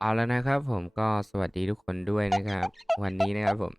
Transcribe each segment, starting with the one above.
เอาแล้วนะครับผมก็สวัสดีทุกคนด้วยนะครับ วันนี้นะครับผม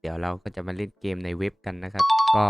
เดี๋ยวเราก็จะมาเล่นเกมในเว็บกันนะครับ ก็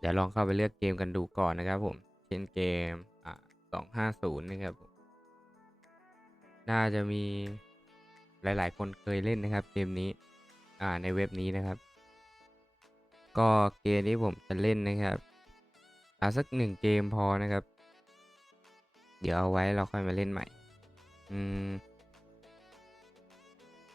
เดี๋ยวลองเข้าไปเลือกเกมกันดูก่อนนะครับ ผมเช่นเกมอ่าสองห้าศูนย์นะครับผมน่าจะมีหลาย ๆ คนเคยเล่นนะครับ เกมนี้อ่าในเว็บนี้นะครับ ก็เกมที่ผมจะเล่นนะครับเอาสักหนึ่งเกมพอนะครับ เดี๋ยวเอาไว้เราค่อยมาเล่นใหม่ อืม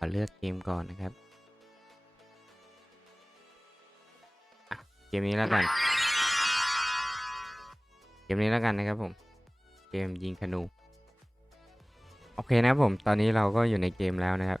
อเลือกเกมก่อนนะครับเกมนี้แล้วกัน เกมนี้แล้วกันนะครับผม เกมยิงธนู โอเคนะผม ตอนนี้เราก็อยู่ในเกมแล้วนะครับ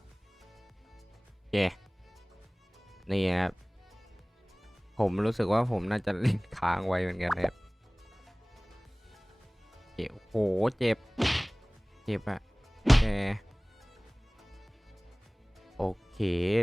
เคนี่นะครับ ผมรู้สึกว่าผมน่าจะเล่นค้างไว้เหมือนกันนะครับโอเคโอ้โห เจ็บ เจ็บอะแก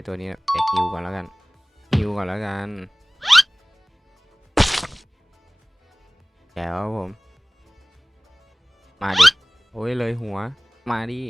ตัวนี้เดี๋ยวฮิวก่อนแล้วกันฮิวก่อนแล้วกันแจ๋วผม มาดิ โอ้ยเลยหัว มาดิ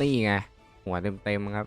นี่ไง หัวเต็มๆครับ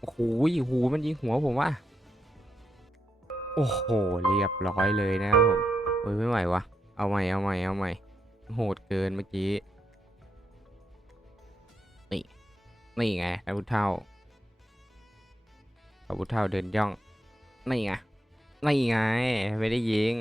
โอ้โหหูมันยิงหัวผมว่ะโอ้โห เรียบร้อยเลยนะครับผม โอ้ยไม่ไหววะ เอาใหม่ เอาใหม่ เอาใหม่ โหดเกินเมื่อกี้ นี่ไงอาวุธเท่าอาวุธเท่าเดินย่อง นี่ไง นี่ไง ไม่ได้ยิง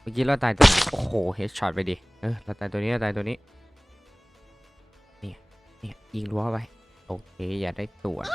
เมื่อกี้เราตายตัวโอ้โห เฮดช็อตไปดิ เออ เราตายตัวนี้ เราตายตัวนี้นี่นี่ยิงรั้วไป โอเค อย่าได้สวน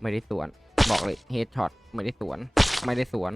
ไม่ได้สวน บอกเลย เฮดช็อต ไม่ได้สวน ไม่ได้สวน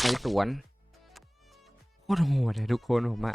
ไม่ได้สวน โคตรโหดเลยทุกคนผมอะ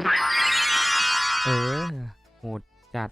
เออ โหดจัด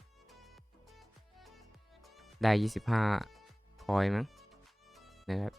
ได้ยี่สิบห้าคอยมั้งนะครับ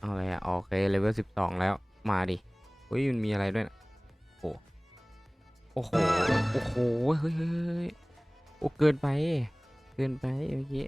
เอาอะไรอะโอเคเลเวลสิบสองแล้วมาดิเฮ้ยมันมีอะไรด้วยนะโอ้โอ้โห โอ้โหเฮ้ยเฮ้ยเฮ้ยโอ้เกินไป เกินไปเมื่อกี้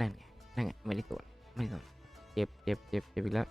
นั่นไงนั่นไงไม่ได้ตรวจไม่ได้ตรวจเจ็บเจ็บเจ็บเจ็บอีกแล้ว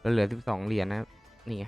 เราเหลือสิบสองเหรียญนะนี่ไง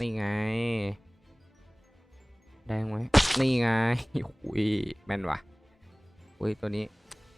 นี่ไง ได้ไหมนี่ไงอุ้ยแม่นว่ะ อุ้ยตัวนี้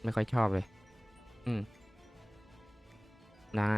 ไม่ค่อยชอบเลย อืมนา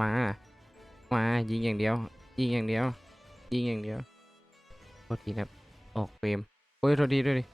มา มายิงอย่างเดียว ยิงอย่างเดียว ยิงอย่างเดียวโทษทีครับออกเฟรมโอ้ยโทษทีด้วยดิ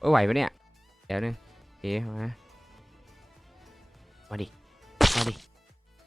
โอ้ยไหวปะเนี่ยเดี๋ยวนึงโอเคมามาดิมาดิ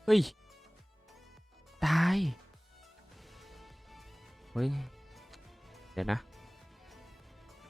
เฮ้ยตายเฮ้ยเดี๋ยวนะ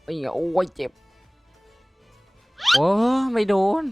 เฮ้ยโอ้ยเจ็บ โอ้ไม่โดน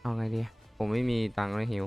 เอาไงดี ผมไม่มีตังค์เลยฮิว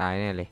ตายแน่เลย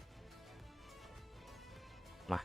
มา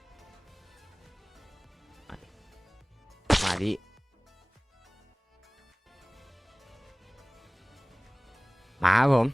มาดิมาผม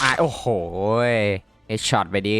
มาโอ้โหเฮดช็อตไปดิ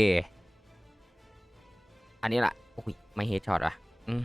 อันนี้แหละโอ้ย ไม่เฮดช็อตอะ อืม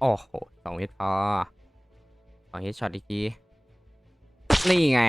โอ้โหสองเฮดพอสองเฮดช็อตอีกทีนี่ไง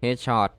เฮดช็อต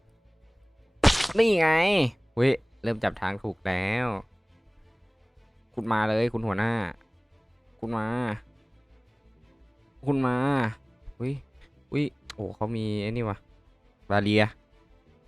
นี่ไงเว้ยเริ่มจับทางถูกแล้ว คุณมาเลยคุณหัวหน้า คุณมา คุณมาอุ้ยอุ้ยโอ้เขามีไอ้นี่วะบาเลีย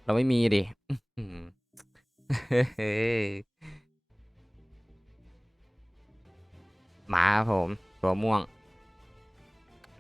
เราไม่มีดิ หือเฮ้ยหมาครับผม ตัวม่วง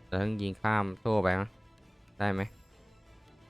เราต้องยิงข้ามโซ่ไปมั้ยได้ไหม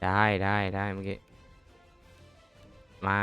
ได้ได้ได้เมื่อกี้ มา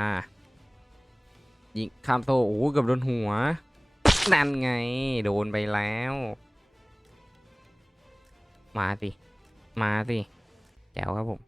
ยิงข้ามโซ่โอ้โหเกือบโดนหัว นั่นไง โดนไปแล้ว มาสิ มาสิ แจ๋วครับผม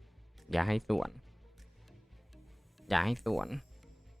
อย่าให้สวน อย่าให้สวน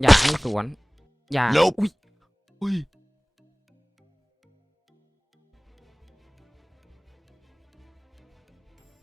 อย่าให้สวน อย่า Nope อุ้ยอุ้ย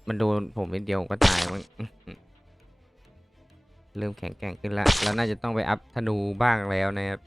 มันโดนผมเป็นเดียวก็ตายมันอื้อหือเริ่มแข็งแกร่งขึ้นแล้วแล้วน่าจะต้องไปอัพธนูบ้างแล้วนะครับ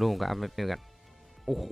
ลูกก็อัพไม่เป็นกัน โอ้โห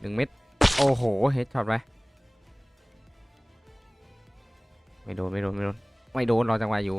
หนึ่งเม็ด โอ้โห เฮดช็อตไป ไม่โดน ไม่โดน ไม่โดน ไม่โดน รอจังหวะอยู่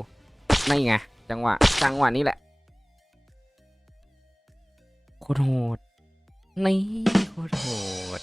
ไม่ไง จังหวะ จังหวะนี้แหละ โคตรโหด นี่ โคตรโหด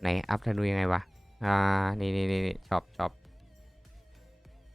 ไหนอัพธนูยังไงวะ อ่า นี่นี่นี่ช็อปช็อป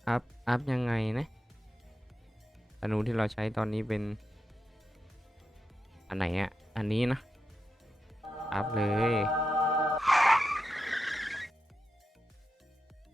อัพ อัพยังไงนะธนูที่เราใช้ตอนนี้เป็น อันไหนอะอันนี้นะ อัพเลย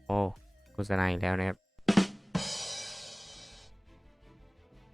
โอ้โฆษณาอีกแล้วนะครับ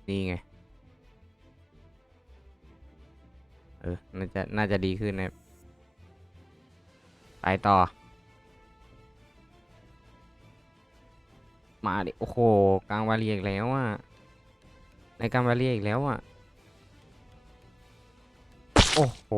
นี่ไง เออ น่าจะ น่าจะดีขึ้นนะครับ ต่อ มาดิ โอ้โห กลางวาเรียอีกแล้วอะ ในกลางวาเรียอีกแล้วอะ โอ้โห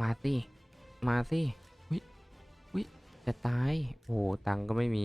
มาสิ มาสิวิวิจะตาย โอ้โหตังค์ก็ไม่มี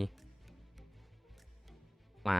มา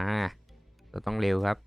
เราต้องเร็วครับ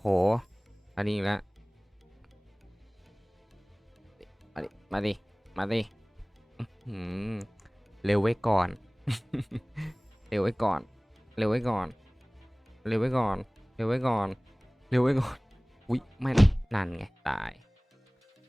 โห อันนี้อีกแล้ว มาดิ มาดิเร็วไว้ก่อน เร็วไว้ก่อน เร็วไว้ก่อน เร็วไว้ก่อน เร็วไว้ก่อน เร็วไว้ก่อน อุ๊ยไม่นั่นไงตาย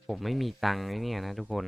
ผมไม่มีตังค์ไอ้เนี่ยนะทุกคน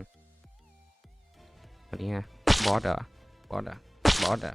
อันนี้นะบอสเหรอบอสเหรอบอสเหรอ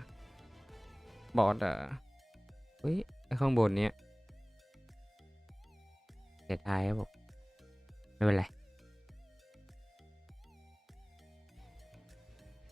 บอสเหรอเฮ้ยไอ้ข้างบนเนี้ยเสียดายครับผมไม่เป็นไร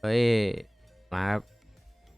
เฮ้ยมาครับ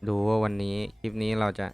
ดูว่าวันนี้คลิปนี้เราจะ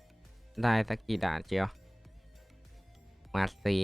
ได้สักกี่ด่านเจียว มาสิ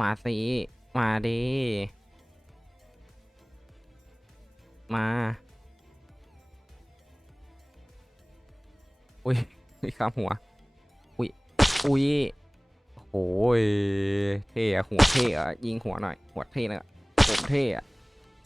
มาสิมาดิมาอุ้ยอุ้ยข้ามหัว อุ้ย อุ้ยโอ้ย เท่หัวเท่อะยิงหัวหน่อย หัวเท่เลยผมเท่อะ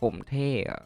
ผมเท่อะ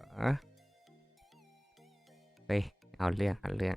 เฮ้ย เอาเรื่องเอาเรื่อง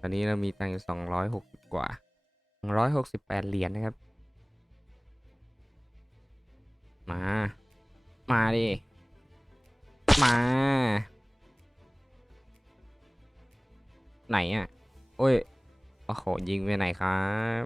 ตอนนี้เรามีตังค์อยู่สองร้อยหกสิบกว่าสองร้อยหกสิบแปดเหรียญนะครับ มา มาดิ มา ไหนอะ โอ้ย โอ้โห ยิงไปไหนครับ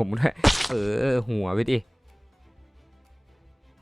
ผมด้วยเออหัวไปดิ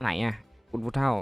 ไหนอะคุณผู้เท่า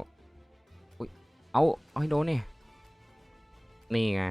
อุ้ยเอาเอาให้โดนเนี่ยนี่ไง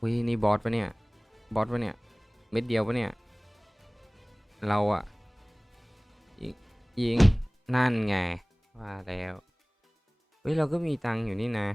อุ้ยนี่บอสปะเนี่ยบอสปะเนี่ยเม็ดเดียวปะเนี่ยเราอะยิงยิงนั่นไงว่าแล้วเฮ้ยเราก็มีตังค์อยู่นี่นะ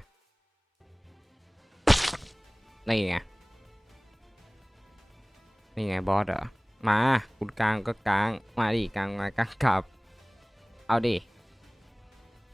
นี่ไง นี่ไงบอสเหรอ มาคุณกลางก็กลาง มาดิกลางมากลางกลับ เอาดิ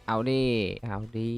เอาดิ เอาดิ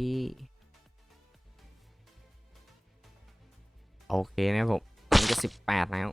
โอเคนะผมตอนนี้ก็สิบแปดแล้ว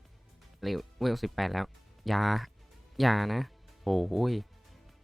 เร็วเวลสิบแปดแล้วยายานะ โอ้โหย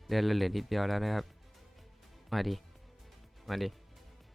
เดินเหลือนิดเดียวแล้วนะครับ มาดิ มาดิ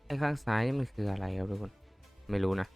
ไอ้ข้างซ้ายนี่มันคืออะไรครับทุกคน ไม่รู้นะ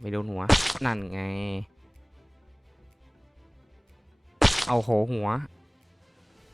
ไม่โดนหัว นั่นไง เอาโหหัว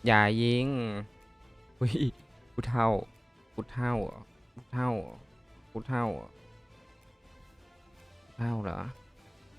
อย่ายิงอุ้ยผู้เท่าผู้เท่าเหรอผู้เท่าเหรอผู้เท่าเหรอผู้เท่าเหรอ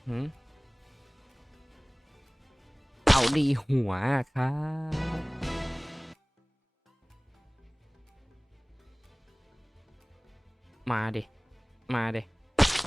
หืมเอาดีหัวครับมาดิ มาดิ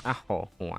อ้าวโหหัว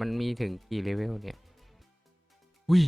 มันมีถึงกี่เลเวลเนี่ย อุ้ย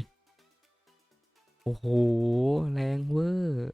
โอ้โห แรงเวอร์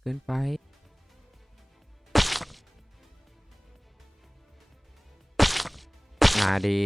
เกินไปมาดี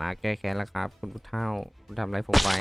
มาแก้แค้นแล้วครับ คุณผู้เท่า คุณทำอะไรผมไว้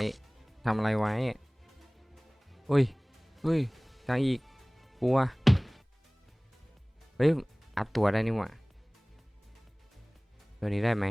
ทำอะไรไว้อุ้ยอุ้ยกลางอีก กลัว เฮ้ย อัดตัวได้นี่หว่าตัวนี้ได้ไหม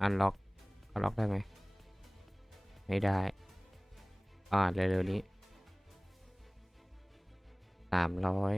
อันล็อก อันล็อกได้ไหม ไม่ได้ อ่าเร็วๆนี้สามร้อย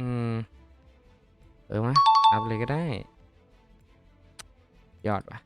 อืม เออมาอัพเลยก็ได้ ยอดว่ะ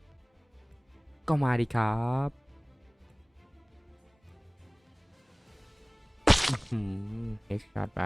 ก็มาดีครับ เอ็กช็อตไป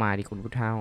มาดิคุณผู้เฒ่า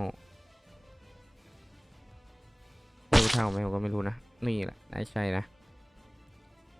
ผู้เฒ่าไหมผมก็ไม่รู้นะ นี่แหละน่าใช่นะ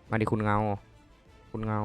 มาดิคุณเงา คุณเงา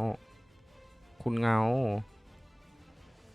คุณเงา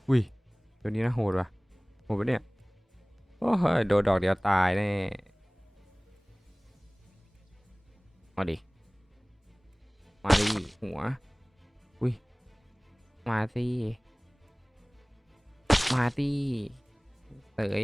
อุ้ย ตัวนี้นะโหดว่ะ โหดปะเนี่ย โอ้ยโดนดอกเดียวตายแน่ มาดิ มาดิหัว อุ้ย มาสิ มาสิเต๋ย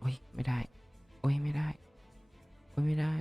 โอ้ย ไม่ได้ โอ้ย ไม่ได้ โอ้ย ไม่ได้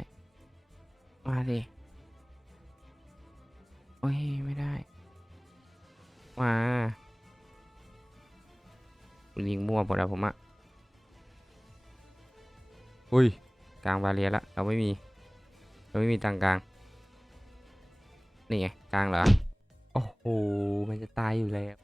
มาสิ โอ้ย ไม่ได้ มาคุณยิงมั่วหมดแล้วผมอะอุ้ย กลางบาเรียละ เราไม่มี เราไม่มีตังกลาง นี่ไงกลางเหรอ โอ้โห มันจะตายอยู่แล้ว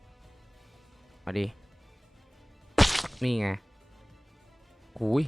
มาดิ นี่ไงหูย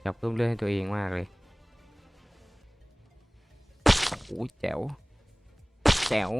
อยากเพิ่มเลือดให้ตัวเองมากเลยโอ้ยแจ๋ว แจ๋ว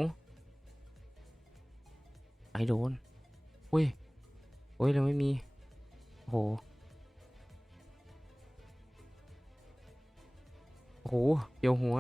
ไอ้โดน อุ้ยโอ้ยเราไม่มี โอ้โห โอ้โหเกี่ยวหัว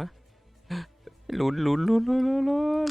ลุ้นลุ้นลุ้นลุ้นลุ้นลุ้น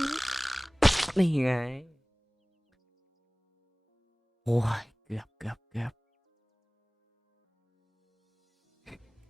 นี่ไง โอ้ย เกือบเกือบเกือบ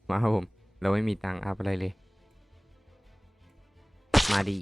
มาครับผม เราไม่มีตังค์อัพอะไรเลย มาดี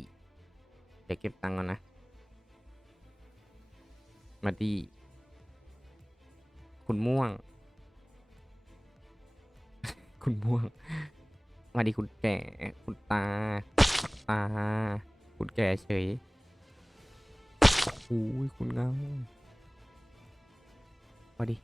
เดี๋ยวเก็บตังค์ก่อนนะ มาดี คุณม่วง คุณม่วง มาดีคุณแก่คุณตาตาคุณแก่เฉยโอ้ยคุณเงามาดิ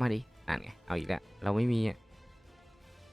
มาดิอ่านไง เอาอีกแล้ว เราไม่มีอะ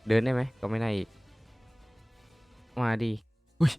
เดินได้ไหม ก็ไม่ได้อีก มาดิอุ้ย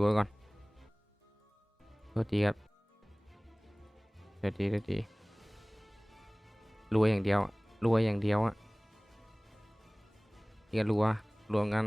เออรัวก่อนโทษทีครับโทษทีโทษทีรัวอย่างเดียวรัวอย่างเดียวอะอย่ารัวรวมกัน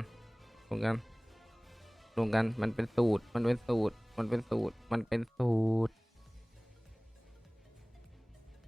รวมกันรวมกันมันเป็นสูตร มันเป็นสูตร มันเป็นสูตร มันเป็นสูตร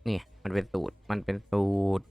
นี่ มันเป็นสูตร มันเป็นสูตร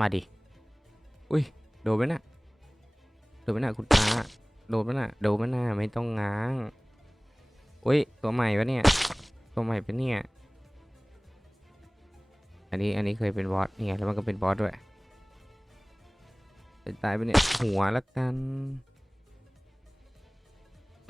มาดิ อุ้ย โดนไหมน่ะโดนไหมน่ะคุณตาโดนไหมน่ะโดนไหมน่ะไม่ต้องง้าง อุ้ย ตัวใหม่ปะเนี่ย ตัวใหม่ปะเนี่ย อันนี้ อันนี้เคยเป็นบอสเนี่ยแล้วมันก็เป็นบอสด้วยเป็นตายไปเนี่ย หัวละกัน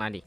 มาดิ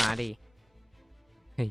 มาดิ เฮ้ย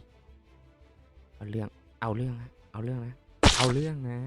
เอาเรื่อง เอาเรื่องนะ เอาเรื่องนะ เอาเรื่องนะ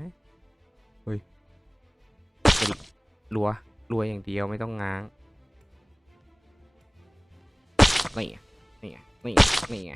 เฮ้ยมาดิรัวรัวอย่างเดียวไม่ต้องง้าง นี่ไงนี่ไงนี่ไงนี่ไง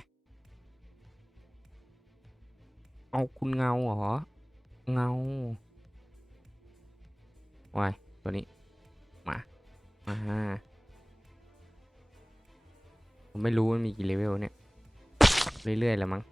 เอาคุณเงาเหรอ เงาวายตัวนี้ มา มาผมไม่รู้มันมีกี่เลเวลเนี่ย เรื่อยๆแล้วมั้ง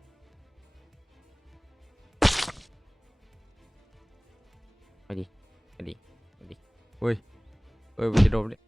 มาดิมาดิเฮ้ยเฮ้ยมันจะโดนเนี่ย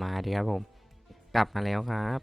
มาดิครับผม กลับมาแล้วครับ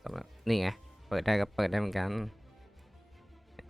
กลับมานี่ไงเปิดได้ก็เปิดได้เหมือนกัน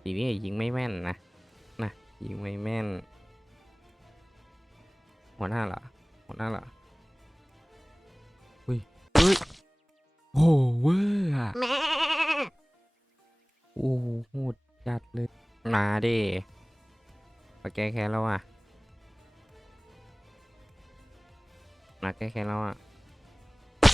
ทีนี้ยิงไม่แม่นนะนะยิงไม่แม่น หัวหน้าเหรอหัวหน้าเหรอเฮ้ยเฮ้ยโอ้โหเวอร์อะโอ้โหโหดจัดเลย มาดิมาแก้แค้นแล้วอะ มาแก้แค้นแล้วอะ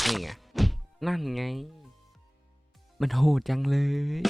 นี่ไง นั่นไง มันโหดจังเลย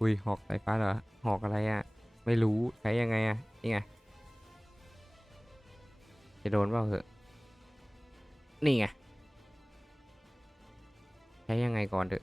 อุ้ย หอกสายฟ้าเหรอ หอกอะไรอะ ไม่รู้ใช้ยังไงอะ นี่ไง จะโดนเปล่าเหอะ นี่ไง ใช้ยังไงก่อนเถอะ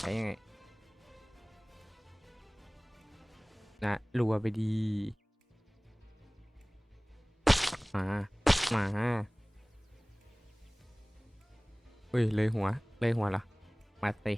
ใช้ยังไง นะรัวไปดี มา มาเฮ้ย เลยหัว เลยหัวเหรอ มาสิ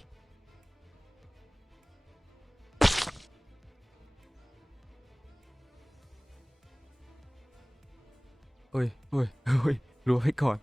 เฮ้ยเฮ้ยเฮ้ยรัวไว้ก่อน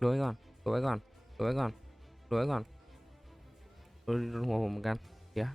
รัวไว้ก่อนรัวไว้ก่อนรัวไว้ก่อนรัวไว้ก่อนรัวรัวหัวผมเหมือนกัน เดี๋ยว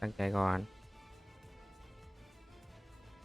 ตั้งใจก่อน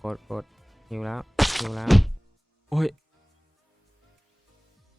กดกดหิวแล้วหิวแล้วโอ้ย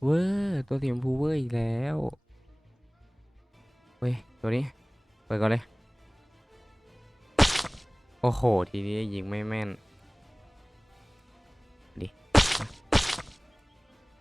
เวอร์ตัวสีชมพูเวอร์อีกแล้วเว้ยตัวนี้เปิดก่อนเลยโอ้โห ทีนี้ยิงไม่แม่นดิ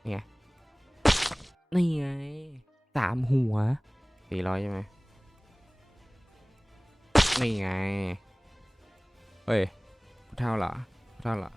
นี่ไงนี่ไงสามหัวสี่ร้อยใช่ไหมนี่ไงเฮ้ยผู้ เท่าเหรอเท่าเหรอ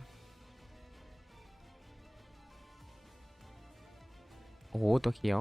โอ้โห ตัวเขียว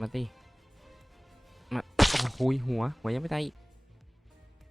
มาสิมา โอ้โหหัว หัวยังไม่ตายอีก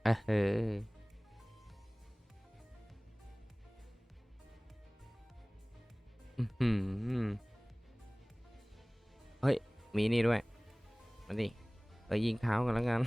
เออเอออื้อหือเฮ้ย มีนี่ด้วย มาดิเออยิงเท้ากันแล้วกัน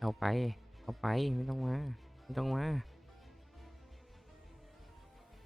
เอาไป เอาไป ไม่ต้องมา ไม่ต้องมา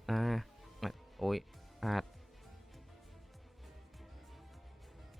อ่าโอ้ยพลาด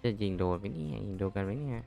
จะยิงโดนไหมเนี่ยยิงโดนกันไหมเนี่ย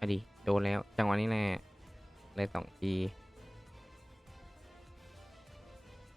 อดีโดนแล้วจังหวะนี้แหละได้สองที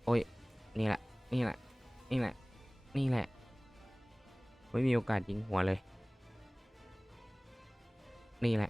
โอ้ยนี่แหละนี่แหละนี่แหละนี่แหละไม่มีโอกาสยิงหัวเลย นี่แหละ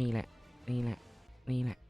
นี่แหละ นี่แหละ นี่แหละ นี่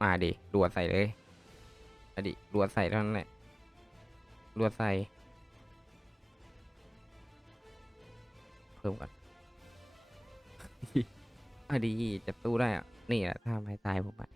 มาดิรัวดใส่เลยมาดิรัวดใส่เท่านั้นแหละรัวดใส่ เพิ่มก่อนอะดีจะตู้ได้อะนี่แหละถ้าไม่ตายผมอะ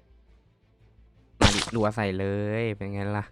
มาดิรัวใส่เลย เป็นไงล่ะ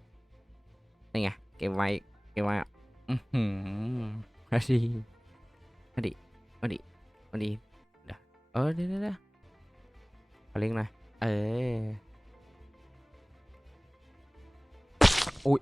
นี่ไง เก็บไว้ เก็บไว้อะอือหือมาดิมาดิมาดิ มาดิเดี๋ยวเออเดี๋ยวเดี๋ยวเดี๋ยวขอเล็กหน่อยเออโอ้ย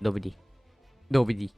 โดนไปดิโดนไปดิ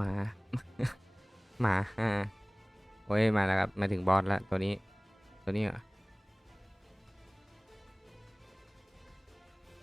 มา มาอ่าโอ้ย มาแล้วครับ มาถึงบอสแล้ว ตัวนี้ ตัวนี้เหรอ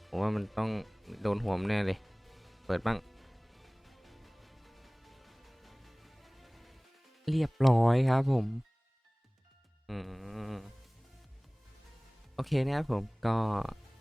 ผมว่ามันต้องโดนหัวมแน่เลย เปิดบ้าง เรียบร้อยครับผม อืม โอเคนะครับผมก็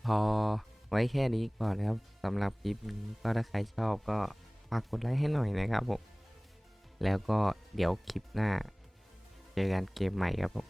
พอไว้แค่นี้ก่อนนะครับสำหรับคลิปนี้ก็ถ้าใครชอบก็ฝากกดไลค์ให้หน่อยนะครับผม แล้วก็เดี๋ยวคลิปหน้า เจอกันเกมใหม่ครับผม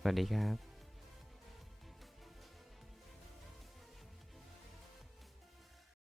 สวัสดีครับ